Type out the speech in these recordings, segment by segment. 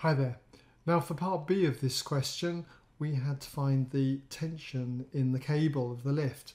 Hi there. Now for part B of this question we had to find the tension in the cable of the lift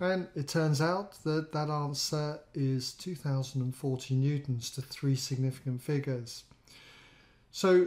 and it turns out that that answer is 2040 newtons to three significant figures. So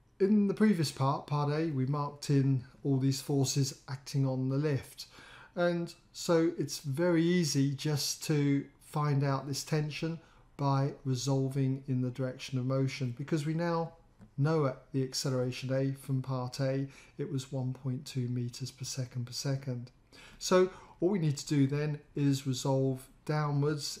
in the previous part, part A, we marked in all these forces acting on the lift and so it's very easy just to find out this tension by resolving in the direction of motion because we now know the acceleration A from part A, it was 1.2 meters per second per second. So all we need to do then is resolve downwards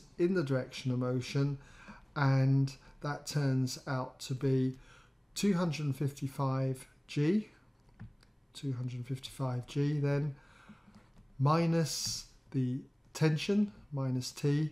in the direction of motion and that turns out to be 255 G, 255 G then, minus the tension, minus T,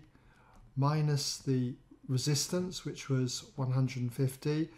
minus the resistance, which was 150.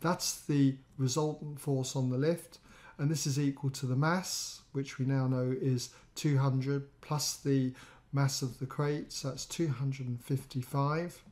That's the resultant force on the lift. And this is equal to the mass, which we now know is 200 plus the mass of the crate, so that's 255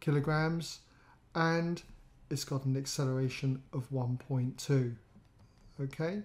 kilograms. And it's got an acceleration of 1.2. Okay,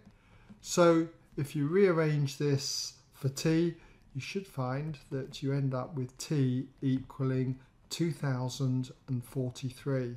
so if you rearrange this for t, you should find that you end up with t equaling 2043.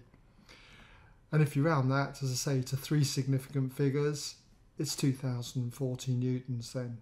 And if you round that, as I say, to three significant figures, it's 2040 newtons then.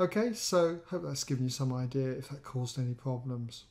Okay, so hope that's given you some idea if that caused any problems.